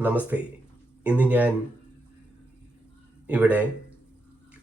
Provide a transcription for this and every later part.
നമസ്തേ. ഇന്ന് ഞാൻ ഇവിടെ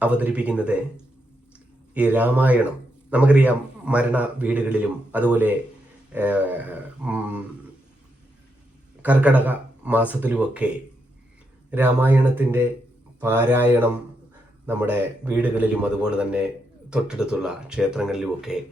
അവതരിപ്പിക്കുന്നത് ഈ രാമായണം. നമുക്കറിയാം മരണ വീടുകളിലും അതുപോലെ കർക്കടക മാസത്തിലുമൊക്കെ രാമായണത്തിന്റെ പാരായണം നമ്മുടെ വീടുകളിലും അതുപോലെ തന്നെ തൊട്ടടുത്തുള്ള ക്ഷേത്രങ്ങളിലുമൊക്കെ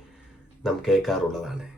നാം കേൾക്കാറുള്ളതാണ്.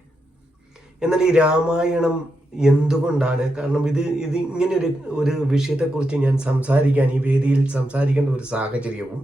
എന്നാൽ ഈ രാമായണം എന്തുകൊണ്ടാണ്? കാരണം ഇത് ഇത് ഇങ്ങനെ ഒരു ഒരു വിഷയത്തെക്കുറിച്ച് ഞാൻ സംസാരിക്കാൻ ഈ വേദിയിൽ സംസാരിക്കേണ്ട ഒരു സാഹചര്യവും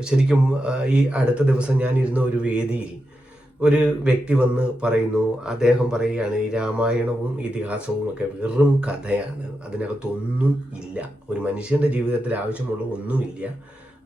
ശരിക്കും ഈ അടുത്ത ദിവസം ഞാൻ ഇരുന്ന ഒരു വേദിയിൽ ഒരു വ്യക്തി വന്ന് പറയുന്നു അദ്ദേഹം പറയുകയാണ് ഈ രാമായണവും ഇതിഹാസവും ഒക്കെ വെറും കഥയാണ്. അതിനകത്തൊന്നും ഇല്ല. ഒരു മനുഷ്യന്റെ ജീവിതത്തിൽ ആവശ്യമുള്ള ഒന്നുമില്ല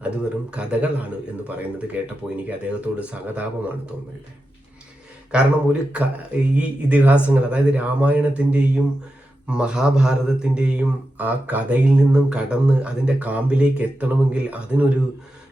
അത് വെറും കഥകളാണ് എന്ന് പറയുന്നത് കേട്ടപ്പോൾ എനിക്ക് അദ്ദേഹത്തോട് സഹതാപമാണ് തോന്നുന്നത്. കാരണം ഒരു ഈ ഇതിഹാസങ്ങൾ അതായത് രാമായണത്തിന്റെയും മഹാഭാരതത്തിന്റെയും ആ കഥയിൽ നിന്നും കടന്ന് അതിന്റെ കാമ്പിലേക്ക് എത്തണമെങ്കിൽ അതിനൊരു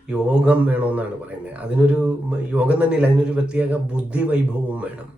യോഗം വേണമെന്നാണ് പറയുന്നത്. അതിനൊരു യോഗം തന്നെയില്ല അതിനൊരു പ്രത്യേക ബുദ്ധി വൈഭവവും വേണം.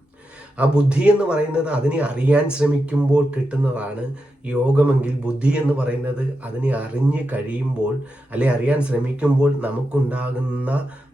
ആ ബുദ്ധി എന്ന് പറയുന്നത് അതിനെ അറിയാൻ ശ്രമിക്കുമ്പോൾ കിട്ടുന്നതാണ് യോഗമെങ്കിൽ ബുദ്ധി എന്ന് പറയുന്നത് അതിനെ അറിഞ്ഞ് കഴിയുമ്പോൾ അല്ലെ അറിയാൻ ശ്രമിക്കുമ്പോൾ നമുക്കുണ്ടാകുന്ന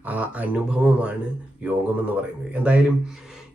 ആ അനുഭവമാണ് എന്ന് പറയുന്നത്. എന്തായാലും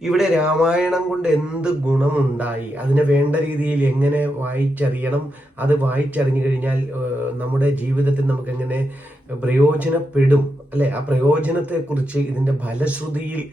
ഇവിടെ രാമായണം കൊണ്ട് എന്ത് ഗുണമുണ്ടായി അതിനെ വേണ്ട രീതിയിൽ എങ്ങനെ വായിച്ചറിയണം അത് വായിച്ചറിഞ്ഞു കഴിഞ്ഞാൽ നമ്മുടെ ജീവിതത്തിൽ നമുക്ക് എങ്ങനെ പ്രയോജനപ്പെടും അല്ലെ? ആ പ്രയോജനത്തെക്കുറിച്ച് ഇതിന്റെ ഫലശ്രുതിയിൽ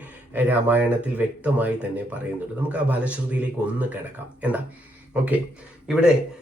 രാമായണത്തിൽ വ്യക്തമായി തന്നെ പറയുന്നുണ്ട്. നമുക്ക് ആ ഫലശ്രുതിയിലേക്ക് ഒന്ന് കിടക്കാം. എന്താ? ഓക്കെ. ഇവിടെ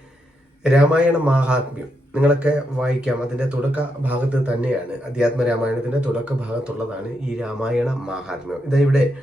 രാമായണ മാഹാത്മ്യം നിങ്ങളൊക്കെ വായിക്കാം. അതിന്റെ തുടക്ക ഭാഗത്ത് തന്നെയാണ്. അധ്യാത്മ രാമായണത്തിന്റെ തുടക്ക ഭാഗത്തുള്ളതാണ് ഈ രാമായണ മഹാത്മ്യം. ഇതാ ഇവിടെ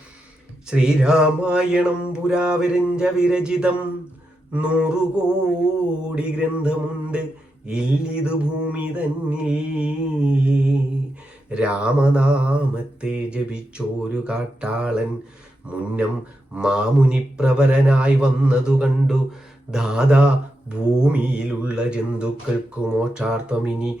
ശ്രീരാമായണം പുരാവിരഞ്ച വിരചിതം നൂറുകോടി ഗ്രന്ഥമുണ്ട്. ഇല്ലിതു ഭൂമി തന്നിൽ രാമനാമത്തെ ജപിച്ചോരു കാട്ടാളൻ. മുന്നം മാമുനിപ്രവരനായി വന്നതു കണ്ടു. ദാദാ ഭൂമിയിലുള്ള ജന്തുക്കൾക്കു മോക്ഷാർത്ഥമിനി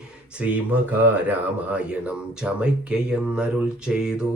ശ്രീമകാരാമായണം ചമയ്ക്കയെന്നരുൾ ചെയ്തു.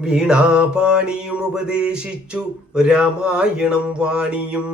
വീണാപാണിയും ഉപദേശിച്ചു. രാമായണം വാണിയും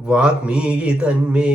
വാത്മീകി തന്മേ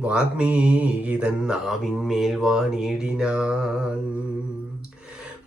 വാത്മീകി തന്നാവിന്മേൽ വാണിയിടിനാൻ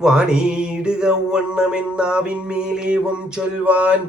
വാണിയിടുക വണ്ണമെന്നാവിന്മേലേവം ചൊൽവാൻ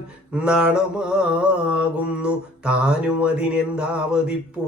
നാണമാകുന്നു താനും അതിനെന്താവതിപ്പോൾ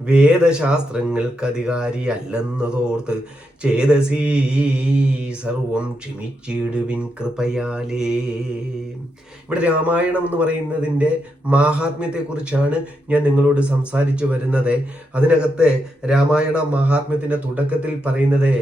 വേദശാസ്ത്രങ്ങൾക്ക് അല്ലെന്നതോർത്ത് ചേതസീ സർവം ക്ഷമിച്ചിടുവിൻ കൃപയാലേ. ഇവിടെ രാമായണം എന്ന് പറയുന്നതിന്റെ മാഹാത്മ്യത്തെക്കുറിച്ചാണ് ഞാൻ നിങ്ങളോട് സംസാരിച്ചു വരുന്നത്. അതിനകത്ത് രാമായണ മഹാത്മ്യത്തിന്റെ തുടക്കത്തിൽ പറയുന്നത്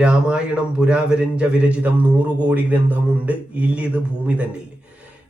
രാമായണം പുരാവരഞ്ച വിരചിതം നൂറുകോടി ഗ്രന്ഥമുണ്ട് ഇല്ലിത് ഭൂമി തന്നെ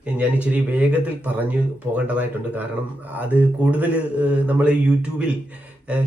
ഞാൻ ഇച്ചിരി വേഗത്തിൽ പറഞ്ഞു പോകേണ്ടതായിട്ടുണ്ട്. കാരണം അത് കൂടുതൽ നമ്മൾ യൂട്യൂബിൽ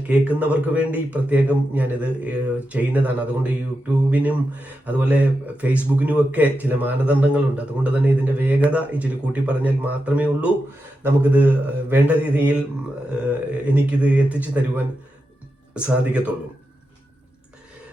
കേൾക്കുന്നവർക്ക് വേണ്ടി പ്രത്യേകം ഞാനിത് ചെയ്യുന്നതാണ്. അതുകൊണ്ട് യൂട്യൂബിനും അതുപോലെ ഫേസ്ബുക്കിനും ഒക്കെ ചില മാനദണ്ഡങ്ങളുണ്ട്. അതുകൊണ്ട് തന്നെ ഇതിന്റെ വേഗത ഇച്ചിരി കൂട്ടി പറഞ്ഞാൽ മാത്രമേ ഉള്ളൂ. നമുക്കിത് വേണ്ട രീതിയിൽ എനിക്കിത് എത്തിച്ചു തരുവാൻ സാധിക്കത്തുള്ളൂ.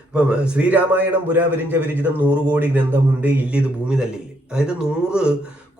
ഇപ്പം ശ്രീരാമായണം പുരാവിരിഞ്ച വിരചിതം നൂറ് കോടി ഗ്രന്ഥമുണ്ട്. ഇല്ല ഇല്ലിത് ഭൂമി തല്ലില്ല? അതായത് നൂറ്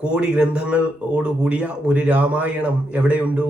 കോടി ഗ്രന്ഥങ്ങളോടുകൂടിയ ഒരു രാമായണം എവിടെയുണ്ട്?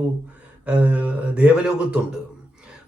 ദേവലോകത്തുണ്ട്.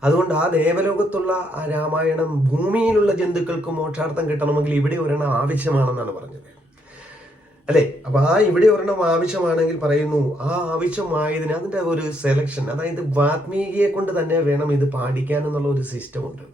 അതുകൊണ്ട് ആ ദേവലോകത്തുള്ള ആ രാമായണം ഭൂമിയിലുള്ള ജന്തുക്കൾക്ക് മോക്ഷാർത്ഥം കിട്ടണമെങ്കിൽ ഇവിടെ ഒരെണ്ണം ആവശ്യമാണെന്നാണ് പറഞ്ഞത്. അല്ലെ? അപ്പൊ ആ ഇവിടെ ഒരെണ്ണം ആവശ്യമാണെങ്കിൽ പറയുന്നു ആ ആവശ്യമായതിന് അതിന്റെ ഒരു സെലക്ഷൻ അതായത് വാത്മീകിയെ കൊണ്ട് തന്നെ വേണം ഇത് പാടിക്കാൻ എന്നുള്ള ഒരു സിസ്റ്റം ഉണ്ട്.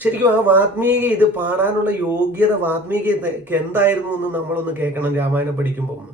ശരിക്കും ആ വാത്മീകി ഇത് പാടാനുള്ള യോഗ്യത വാത്മീകിക്ക് എന്തായിരുന്നു എന്ന് നമ്മളൊന്ന് കേൾക്കണം രാമായണം പഠിക്കുമ്പോൾ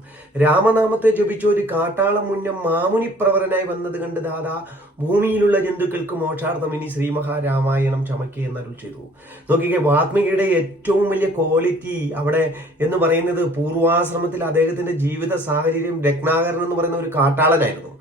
രാമനാമത്തെ ജപിച്ച ഒരു കാട്ടാളം മുന്നം മാമുനി പ്രവരനായി വന്നത് കണ്ട് ദാദാ ഭൂമിയിലുള്ള ജന്തുക്കൾക്ക് മോക്ഷാർത്ഥം ഇനി ശ്രീമഹാരാമായണം ചമക്കി എന്നൊരു ചെയ്തു. നോക്കിക്കേ വാത്മീകിയുടെ ഏറ്റവും വലിയ ക്വാളിറ്റി അവിടെ എന്ന് പറയുന്നത് പൂർവാശ്രമത്തിൽ അദ്ദേഹത്തിന്റെ ജീവിത സാഹചര്യം രത്നാകരൻ എന്ന് പറയുന്ന ഒരു കാട്ടാളനായിരുന്നു.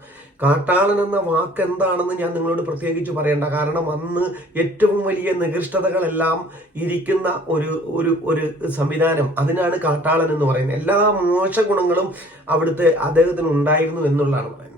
കാട്ടാളൻ എന്ന വാക്ക് എന്താണെന്ന് ഞാൻ നിങ്ങളോട് പ്രത്യേകിച്ച് പറയേണ്ട. കാരണം അന്ന് ഏറ്റവും വലിയ നികൃഷ്ടതകളെല്ലാം ഇരിക്കുന്ന ഒരു ഒരു ഒരു സംവിധാനം അതിനാണ് കാട്ടാളൻ എന്ന് പറയുന്നത്. എല്ലാ മോശ ഗുണങ്ങളും അവിടുത്തെ അദ്ദേഹത്തിന് ഉണ്ടായിരുന്നു എന്നുള്ളതാണ് പറയുന്നത്.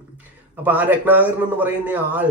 അപ്പൊ ആ രത്നാകരൻ എന്ന് പറയുന്ന ആൾ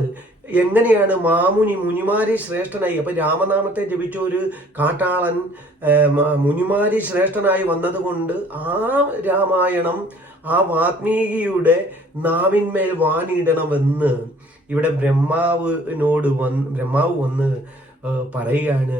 എങ്ങനെയാണ് മാമുനി മുനിമാരി ശ്രേഷ്ഠനായി? അപ്പൊ രാമനാമത്തെ ജപിച്ച ഒരു കാട്ടാളൻ മുനിമാരി ശ്രേഷ്ഠനായി വന്നതുകൊണ്ട് ആ രാമായണം ആ വാത്മീകിയുടെ നാവിന്മേൽ വാനിടണമെന്ന് ഇവിടെ ബ്രഹ്മാവിനോട് വന്ന് ബ്രഹ്മാവ് വന്ന് പറയുകയാണ്.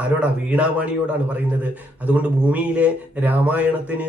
ആരോടാ? വീണാവാണിയോടാണ് പറയുന്നത്. അതുകൊണ്ട് ഭൂമിയിലെ രാമായണത്തിന്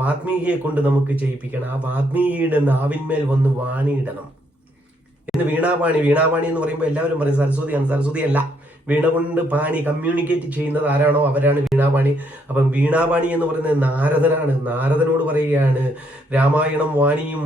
വാത്മീകിയെ കൊണ്ട് നമുക്ക് ചെയ്യിപ്പിക്കണം. ആ വാത്മീകിയുടെ നാവിന്മേൽ വന്ന് വാണിയിടണം എന്ന് വീണാപാണി വീണാപാണി എന്ന് പറയുമ്പോൾ എല്ലാവരും പറയും സരസ്വതിയാണ് സരസ്വതി അല്ല. വീണ കൊണ്ട് പാണി കമ്മ്യൂണിക്കേറ്റ് ചെയ്യുന്നത് ആരാണോ അവരാണ് വീണാപാണി. അപ്പം വീണാപാണി എന്ന് പറയുന്നത് നാരദനാണ്. നാരദനോട് പറയുകയാണ് രാമായണം വാണിയും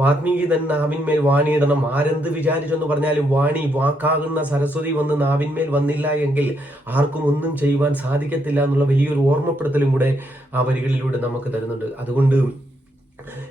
വാത്മീകി തന്നെ നാവിന്മേൽ വാണിയിടണം. ആരെന്ത് വിചാരിച്ചെന്ന് പറഞ്ഞാലും വാണി വാക്കാകുന്ന സരസ്വതി വന്ന് നാവിന്മേൽ വന്നില്ല എങ്കിൽ ആർക്കും ഒന്നും ചെയ്യുവാൻ സാധിക്കത്തില്ല എന്നുള്ള വലിയൊരു ഓർമ്മപ്പെടുത്തലും കൂടെ ആ വരികളിലൂടെ നമുക്ക് തരുന്നുണ്ട്. അതുകൊണ്ട്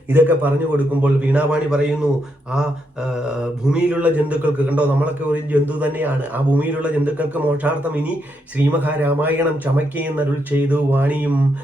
ഇതൊക്കെ പറഞ്ഞു കൊടുക്കുമ്പോൾ വീണാപാണി പറയുന്നു ആ ഭൂമിയിലുള്ള ജന്തുക്കൾക്ക് കണ്ടോ നമ്മളൊക്കെ ഒരു ജന്തു തന്നെയാണ്. ആ ഭൂമിയിലുള്ള ജന്തുക്കൾക്ക് മോക്ഷാർത്ഥം ഇനി ശ്രീമഹാരാമായണം രാമായണം അരുൾ ചെയ്തു വാണിയും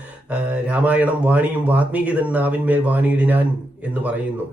രാമായണം വാണിയും വാത്മീകി തൻ നാവിന്മേൽ വാണിയിടിനാൻ എന്ന് പറയുന്നു.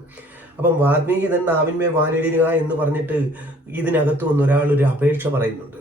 അപ്പം വാത്മീകി തൻ നാവിന്മേൽ വാണിയിടുക എന്ന് പറഞ്ഞിട്ട് ഇതിനകത്ത് വന്ന് ഒരാൾ ഒരു അപേക്ഷ പറയുന്നുണ്ട്.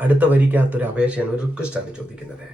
അടുത്ത വരിക്കകത്തൊരു അപേക്ഷയാണ് ഒരു റിക്വസ്റ്റാണ് ചോദിക്കുന്നത്.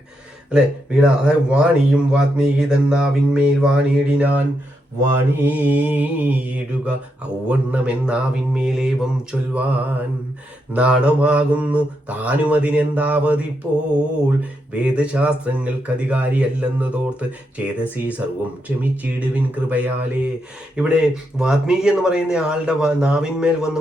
അല്ലെ? വീണ അതായത് വാണിയും വാത്മീകി തന്നാവിന്മേൽ വാണിയിടിനാൻ വാണിയിടുക ഔവണ്ണമെന്നാവിന്മേലേവം ചൊൽവാൻ. നാണമാകുന്നു. താനും അതിനെന്താവതിപ്പോൾ വേദശാസ്ത്രങ്ങൾക്ക് അധികാരിയല്ലെന്ന് തോർത്ത് ചേതസി സർവം ക്ഷമിച്ചിടുവിൻ കൃപയാലേ. ഇവിടെ വാത്മീകി എന്ന് പറയുന്ന ആളുടെ നാവിന്മേൽ വന്ന്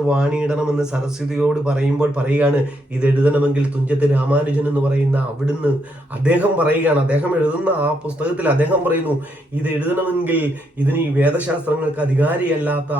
വാണിയിടണമെന്ന് സരസ്വതിയോട് പറയുമ്പോൾ പറയുകയാണ് ഇത് എഴുതണമെങ്കിൽ തുഞ്ചത്ത് രാമാനുജൻ എന്ന് പറയുന്ന അവിടുന്ന് അദ്ദേഹം പറയുകയാണ്. അദ്ദേഹം എഴുതുന്ന ആ പുസ്തകത്തിൽ അദ്ദേഹം പറയുന്നു ഇത് എഴുതണമെങ്കിൽ ഇതിന് ഈ വേദശാസ്ത്രങ്ങൾക്ക് അധികാരിയല്ലാത്ത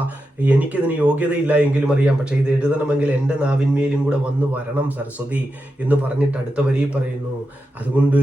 എനിക്കിതിന് യോഗ്യതയില്ല എങ്കിലും അറിയാം. പക്ഷേ ഇത് എഴുതണമെങ്കിൽ എന്റെ നാവിന്മേലും കൂടെ വന്ന് വരണം സരസ്വതി എന്ന് പറഞ്ഞിട്ട് അടുത്ത വരി പറയുന്നു. അതുകൊണ്ട്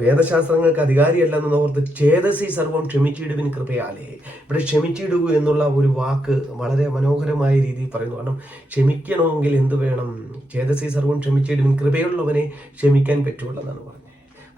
വേദശാസ്ത്രങ്ങൾക്ക് അധികാരിയല്ലെന്ന് ഓർത്ത് ചേതസി സർവം ക്ഷമിച്ചിടുവിൻ കൃപയാലേ. ഇവിടെ ക്ഷമിച്ചിടുക എന്നുള്ള ഒരു വാക്ക് വളരെ മനോഹരമായ രീതിയിൽ പറയുന്നു. കാരണം ക്ഷമിക്കണമെങ്കിൽ എന്ത് വേണം? ചേതസി സർവം ക്ഷമിച്ചിടുവിൻ കൃപയുള്ളവനെ ക്ഷമിക്കാൻ പറ്റുള്ളൂ എന്നാണ് പറഞ്ഞത്.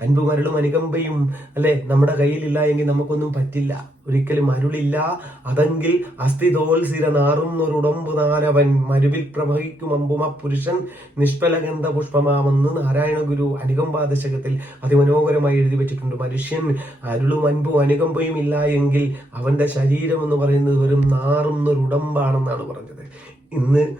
അൻപും അരുളും അനുകമ്പയും അല്ലെ? നമ്മുടെ കയ്യിലില്ല എങ്കിൽ നമുക്കൊന്നും പറ്റില്ല. ഒരിക്കലും അരുളില്ല. അതെങ്കിൽ അസ്ഥിതോൽസിര നാറുന്നൊരുടമ്പു നാരവൻ മരുവിൽ പ്രവഹിക്കും അമ്പുമ പുരുഷൻ നിഷ്ഫലഗന്ധ പുഷ്പമാമെന്ന് നാരായണ ഗുരു അനുകമ്പാദശകത്തിൽ അതിമനോഹരമായി എഴുതി വെച്ചിട്ടുണ്ട്. മനുഷ്യൻ അരുളും അൻപും അനുകമ്പയും ഇല്ല എങ്കിൽ അവന്റെ ശരീരം എന്ന് പറയുന്നത് വെറും നാറുന്നൊരുടമ്പാണെന്നാണ് പറഞ്ഞത്. ഇന്ന്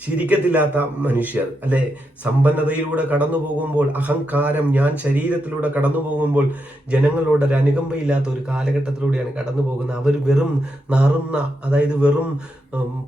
ശരിക്കത്തില്ലാത്ത മനുഷ്യർ അല്ലെ? സമ്പന്നതയിലൂടെ കടന്നു പോകുമ്പോൾ അഹങ്കാരം ഞാൻ ശരീരത്തിലൂടെ കടന്നു പോകുമ്പോൾ ജനങ്ങളോട് ഒരു അനുകമ്പയില്ലാത്ത ഒരു കാലഘട്ടത്തിലൂടെയാണ് കടന്നു പോകുന്നത്. അവർ വെറും നാറുന്ന അതായത് വെറും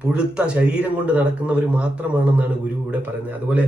പുഴുത്ത ശരീരം കൊണ്ട് നടക്കുന്നവർ മാത്രമാണെന്നാണ് ഗുരു ഇവിടെ പറയുന്നത്. അതുപോലെ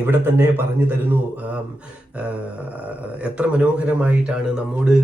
ഇവിടെ തന്നെ പറഞ്ഞു തരുന്നു. എത്ര മനോഹരമായിട്ടാണ് നമ്മോട്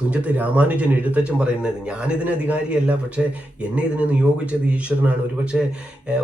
തുഞ്ചത്ത് രാമാനുജൻ എഴുത്തച്ഛൻ പറയുന്നത്. ഞാനിതിന് അധികാരിയല്ല പക്ഷേ എന്നെ ഇതിന് നിയോഗിച്ചത് ഈശ്വരനാണ്. ഒരുപക്ഷെ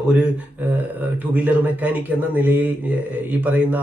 ഒരു ടു വീലർ മെക്കാനിക് എന്ന നിലയിൽ ഈ പറയുന്ന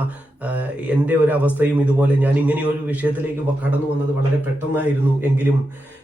എന്റെ ഒരു അവസ്ഥയും ഇതുപോലെ ഞാൻ ഇങ്ങനെ ഒരു വിഷയത്തിലേക്ക് കടന്നു വന്നത് വളരെ പെട്ടെന്നായിരുന്നു. എങ്കിലും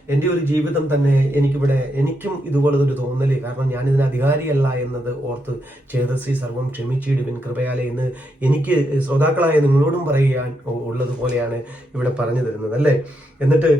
എന്റെ ഒരു ജീവിതം തന്നെ എനിക്കിവിടെ എനിക്കും ഇതുപോലെ ഒരു തോന്നൽ. കാരണം ഞാനിതിന് അധികാരിയല്ല എന്നത് ഓർത്ത് ചേതസി സർവം ക്ഷമിച്ചിടുവിൻ കൃപയാലെ എന്ന് എനിക്ക് ശ്രോതാക്കളായ നിങ്ങളോടും പറയാൻ ഉള്ളതുപോലെയാണ് ഇവിടെ പറഞ്ഞു തരുന്നത് അല്ലേ? എന്നിട്ട്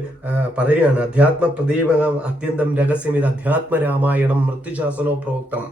പറയുകയാണ് അധ്യാത്മ പ്രദീപകം അത്യന്തം രഹസ്യം. ഇത് അധ്യാത്മ രാമായണം മൃത്യുശാസനോ പ്രോക്തം.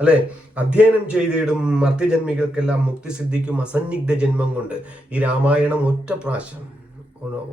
അല്ലെ? അധ്യയനം ചെയ്തിടും മർത്യജന്മികൾക്കെല്ലാം മുക്തി സിദ്ധിക്കും അസന്നിഗ്ധ ജന്മം കൊണ്ട്. ഈ രാമായണം ഒറ്റ പ്രാവശ്യം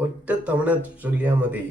ഒറ്റ തവണ ചൊല്ലിയാൽ മതി.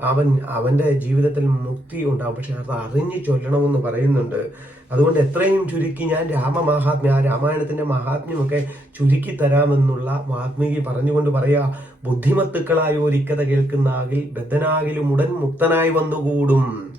അവൻ അവന്റെ ജീവിതത്തിൽ മുക്തി ഉണ്ടാവും. പക്ഷെ അത് അറിഞ്ഞു ചൊല്ലണമെന്ന് പറയുന്നുണ്ട്. അതുകൊണ്ട് എത്രയും ചുരുക്കി ഞാൻ രാമമാഹാത്മ്യം ആ രാമായണത്തിന്റെ മഹാത്മ്യമൊക്കെ ചുരുക്കി തരാമെന്നുള്ള വാത്മീകി പറഞ്ഞുകൊണ്ട് പറയാ ബുദ്ധിമത്തുക്കളായ ഒരിക്കത കേൾക്കുന്ന ആകിൽ ബദ്ധനാകിലും ഉടൻ മുക്തനായി വന്നുകൂടും.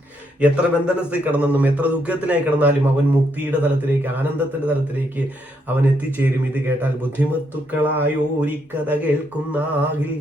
എത്ര ബന്ധനത്തിൽ കിടന്നെന്നും എത്ര ദുഃഖത്തിലായി കിടന്നാലും അവൻ മുക്തിയുടെ തലത്തിലേക്ക് ആനന്ദത്തിന്റെ തലത്തിലേക്ക് അവൻ എത്തിച്ചേരും. ഇത് കേട്ടാൽ ബുദ്ധിമത്തുക്കളായോ കഥ കേൾക്കുന്നാകിൽ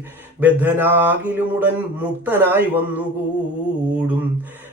ബദ്ധനാകിലും ഉടൻ മുക്തനായി വന്നുകൂടും.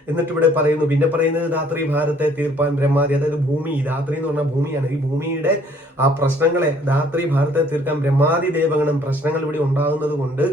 എന്നിട്ട് ഇവിടെ പറയുന്നു പിന്നെ പറയുന്നത് രാത്രി ഭാരത്തെ തീർപ്പാൻ ബ്രഹ്മാതി അതായത് ഭൂമി രാത്രി എന്ന് പറഞ്ഞ ഭൂമിയാണ്. ഈ ഭൂമിയുടെ ആ പ്രശ്നങ്ങളെ രാത്രി ഭാരത്തെ തീർക്കാൻ ബ്രഹ്മാതി ദേവഗണം പ്രശ്നങ്ങൾ ഇവിടെ ഉണ്ടാകുന്നത് കൊണ്ട്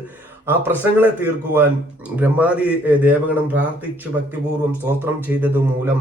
ആ പ്രശ്നങ്ങളെ തീർക്കുവാൻ ബ്രഹ്മാതി ദേവഗണം പ്രാർത്ഥിച്ചു ഭക്തിപൂർവം സ്തോത്രം ചെയ്തത് മൂലം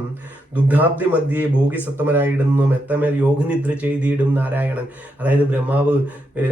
ദുഗ്ധാബ്ദി മധ്യേ ഭോഗിസത്തമരായിടുന്നു മെത്തമേൽ യോഗനിദ്ര ചെയ്തിടും നാരായണൻ. അതായത് ബ്രഹ്മാവ്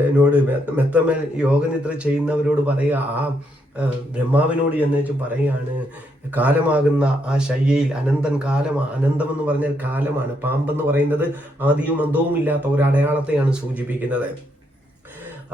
എന്നോട് നോട് മെത്തമേൽ യോഗനിദ്ര ചെയ്യുന്നവരോട് പറയുക ആ ബ്രഹ്മാവിനോട് ചെന്നേച്ച് പറയുകയാണ് കാലമാകുന്ന ആ ശയ്യയിൽ അനന്തൻ കാലമാ അനന്തം എന്ന് പറഞ്ഞാൽ കാലമാണ്. പാമ്പെന്ന് പറയുന്നത് ആദിയും അന്തവും ഇല്ലാത്ത ഒരു അടയാളത്തെയാണ് സൂചിപ്പിക്കുന്നത്.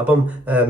അപ്പം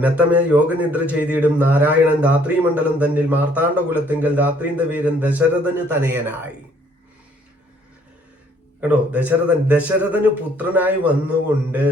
മെത്തമേ യോഗനിദ്ര ചെയ്തിടും. നാരായണൻ ധാത്രീമണ്ഡലം തന്നിൽ മാർത്താണ്ഡ കുലത്തിങ്കൽ ധാത്രീന്ത വീരൻ ദശരഥന് തനയനായി. കേട്ടോ ദശരഥൻ ദശരഥന് പുത്രനായി വന്നുകൊണ്ട്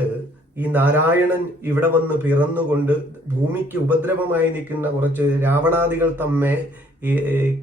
ഈ നാരായണൻ ഇവിടെ വന്ന് പിറന്നുകൊണ്ട് ഭൂമിക്ക് ഉപദ്രവമായി നിൽക്കുന്ന കുറച്ച് രാവണാദികൾ തമ്മെ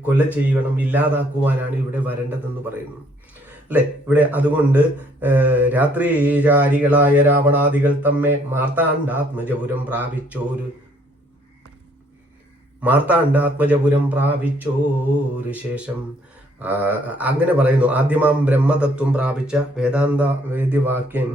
കൊല ചെയ്യണം ഇല്ലാതാക്കുവാനാണ് ഇവിടെ വരേണ്ടതെന്ന് പറയുന്നു. അല്ലെ? ഇവിടെ അതുകൊണ്ട് രാത്രി രാത്രിചാരികളായ രാവണാദികൾ തമ്മെ മാർത്താണ്ഡാത്മജപുരം പ്രാപിച്ചോരു. മാർത്താണ്ഡാത്മജപുരം പ്രാപിച്ചോരു ശേഷം അങ്ങനെ പറയുന്നു ആദ്യമാം ബ്രഹ്മതത്വം പ്രാപിച്ച വേദാന്ത വേദ്യവാക്യൻ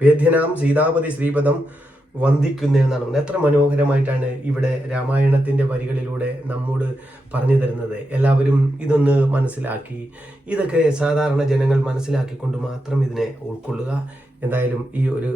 വേദ്യനാം സീതാപതി ശ്രീപദം വന്ദിക്കുന്നതെന്നാണ്. എത്ര മനോഹരമായിട്ടാണ് ഇവിടെ രാമായണത്തിന്റെ വരികളിലൂടെ നമ്മോട് പറഞ്ഞു തരുന്നത്. എല്ലാവരും ഇതൊന്ന് മനസ്സിലാക്കി. ഇതൊക്കെ സാധാരണ ജനങ്ങൾ മനസ്സിലാക്കിക്കൊണ്ട് മാത്രം ഇതിനെ ഉൾക്കൊള്ളുക. എന്തായാലും ഈ ഒരു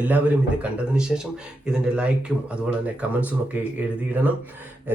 എല്ലാവരും ഇത് കണ്ടതിന് ശേഷം ഇതിന്റെ ലൈക്കും അതുപോലെ തന്നെ കമൻസും ഒക്കെ എഴുതിയിടണം.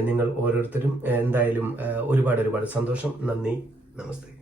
നിങ്ങൾ ഓരോരുത്തരും എന്തായാലും ഒരുപാട് ഒരുപാട് സന്തോഷം. നന്ദി. നമസ്തേ.